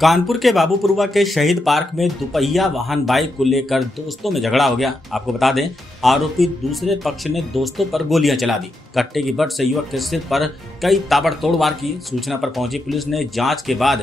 कानपुर के बाबूपुरवा के शहीद पार्क में दुपहिया वाहन बाइक को लेकर दोस्तों में झगड़ा हो गया। आपको बता दें, आरोपी दूसरे पक्ष ने दोस्तों पर गोलियाँ चला दी। कट्टे की बट से युवक के सिर पर कई ताबड़तोड़ वार की। सूचना पर पहुँची पुलिस ने जाँच के बाद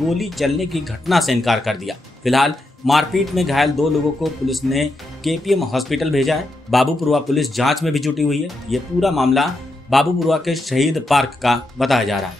गोली चलने की घटना से इनकार कर दिया। फ़िलहाल, मारपीट में घायल दो लोगों को पुलिस ने केपीएम हॉस्पिटल भेजा है। बाबूपुरवा पुलिस जाँच में भी जुटी हुई है। ये पूरा मामला बाबूपुरवा के शहीद पार्क का बताया जा रहा है।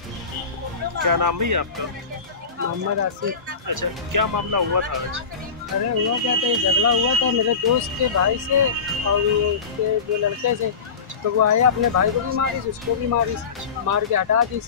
क्या नाम भी आपका? मोहम्मद आसिफ। अच्छा क्या मामला हुआ था आज? अरे हुआ क्या था? झगड़ा हुआ था मेरे दोस्त के भाई से और उसके जो लड़के से तो वो आया अपने भाई को भी मारिस उसको भी मारिस मार के हटा दी।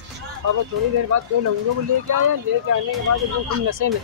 और वो थोड़ी देर बाद दो लंगों को लेके आया। लेके आने के बाद एकदम खूब नशे में।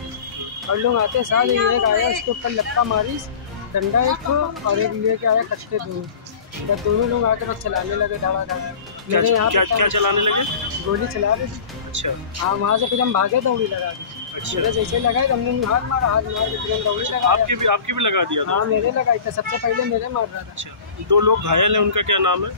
और लोग आते साथ एक आया उसके ऊपर लपका मारिस डंडा एक को और एक लेके आया कट्टे दोनों। बस दोनों लोग आके बस चलाने लगे धड़ा धड़ा क्या मेरे यहाँ क्या, क्या चलाने लगे? गोली चला रहे थे। अच्छा। हाँ वहाँ से फिर हम भागे दौड़ी लगा दी। अच्छा। मेरे जैसे लगाए तो हमने हाथ मारा हाथ मारा फिर हम दौड़ी लगा आपकी भी आपकी भी लगा दिया था? हाँ मेरे लगाई था। सबसे पहले मेरे मार रहा था। अच्छा। दो लोग घायल है उनका क्या नाम है?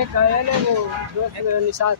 एक घायल है वो दो मेरा निषाद।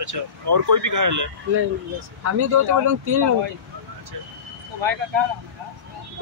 अच्छा और कोई भी घायल है? नहीं हम ही दो थे वो लोग तीन लोग थे। अच्छा। तो भाई का क्या नाम है?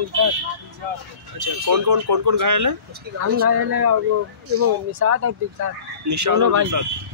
अच्छा कौन कौन कौन कौन घायल है? हम घायल है और वो वो निषाद और निशान और भाई।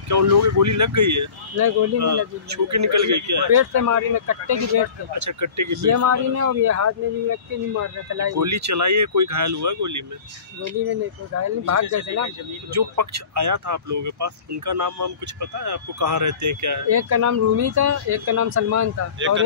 क्या उन लोगों की गोली लग गई है? नहीं गोली नहीं हाँ, लगी छू के निकल गई क्या? है पेट से मारी ने कट्टे की पेट से। अच्छा कट्टे की ये मारी ने और ये हाथ में भी लग के नहीं मार रहा था गोली चलाई है? कोई घायल हुआ है गोली में? गोली में नहीं कोई घायल नहीं भाग गए थे ना। जो पक्ष आया था आप लोगों के पास उनका नाम वाम कुछ पता है? आपको कहाँ रहते हैं क्या है? एक का नाम रूमी था एक का नाम सलमान था। और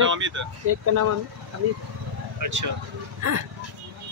एक का नाम अमित। अच्छा।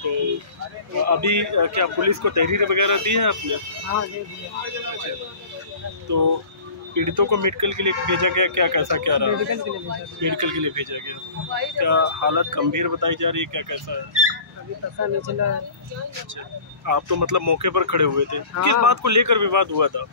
तो अभी क्या पुलिस को तहरीर वगैरह दी है आपने? हाँ दे दिया तो पीड़ितों को मेडिकल के लिए भेजा गया क्या? कैसा क्या रहा? मेडिकल के लिए भेजा था। मेडिकल के लिए भेजा गया। क्या हालत गंभीर बताई जा रही है? क्या कैसा है? अभी पता नहीं चला। अच्छा। आप तो मतलब मौके पर खड़े हुए थे। हाँ। किस बात को लेकर विवाद हुआ था?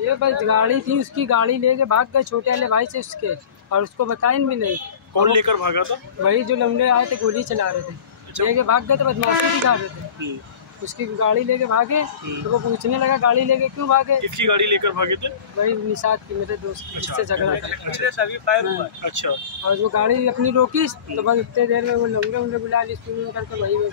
ये बस गाड़ी थी उसकी गाड़ी लेके भाग गए छोटे वाले भाई से उसके। और उसको बताए भी नहीं। कौन लेकर भागा था? वही जो लंगड़े आए थे गोली चला रहे थे। लेके भाग गए तो बदमाशी दिखा रहे थे। हम्म। उसकी गाड़ी लेके भागे तो वो पूछने लगा गाड़ी लेके क्यों भागे? किसकी गाड़ी लेकर भागे थे? वही निषाद की मेरे दोस्त की, जिससे झगड़ा था। हाँ। अच्छा। और वो गाड़ी अपनी रोकी तो बस उतने देर में वो लंगड़े उंगड़े बुला ली स्कूल करके वही में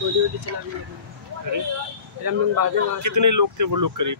गोली वोली चलाने लगे लोग वहाँ कितने लोग थे वो लोग करीब?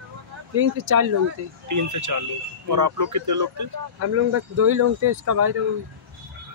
तीन से चार लोग थे। तीन से चार लोग। और आप लोग कितने लोग थे? हम लोग बस दो ही लोग थे उसका भाई तो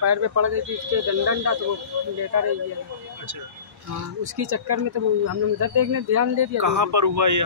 पैर पे पड़ गई थी उसके डंडन का तो वो लेकर रह गया। अच्छा। हाँ उसकी चक्कर में तो हम लोग उधर देखने ध्यान दे दिया। कहाँ पर हुआ ये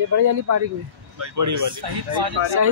ये बड़ी वाली पार्क में। बड़ी वाली। शहीद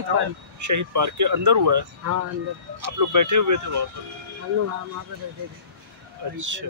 पार्क शहीद पार्क के अंदर हुआ है? हाँ अंदर। आप लोग बैठे हुए थे वहाँ पर? हम लोग हाँ वहाँ पे बैठे थे। अच्छा।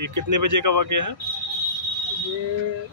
ये कितने बजे का वाक्य है? ये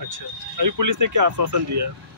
अच्छा। अभी पुलिस ने क्या आश्वासन दिया? है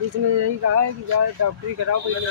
बीच में यही कहा है कि जाए डॉक्टरी कराओ पहले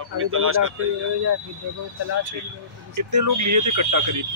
अभी देखो हो। तलाश। कितने लोग लिए थे कट्टा करीब?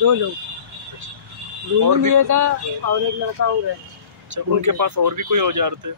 दो लोग। और लिए था और एक लड़का और है। अच्छा उनके पास और भी कोई औज़ार थे?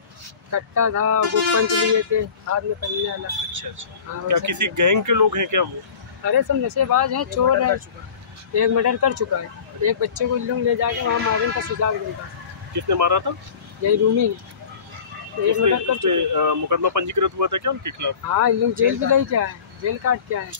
कट्टा था वो पंच लिए थे हाथ में पहनने वाला। अच्छा अच्छा। हाँ, क्या किसी गैंग के लोग हैं क्या वो? अरे सब नशेबाज हैं चोर है। एक मर्डर कर चुका है। एक बच्चे को लोग ले जाके वहाँ मारने का सुझाव देता किसने मारा था? यही रूमी तो एक कर चुका। मुकदमा पंजीकृत हुआ था क्या उनके खिलाफ? हाँ इन लोग जेल भी नहीं क्या है? जेल काट क्या है।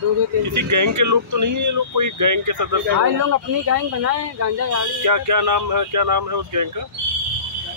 दो दो तीन किसी गैंग के लोग तो नहीं है ये लोग? कोई गैंग के सदस्य हाँ इन लोग अपनी गैंग बनाए हैं गांजा गाड़ी। क्या क्या नाम है क्या नाम है उस गैंग का?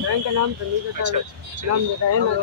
गैंग का नाम तो नहीं पता। नाम बताया ना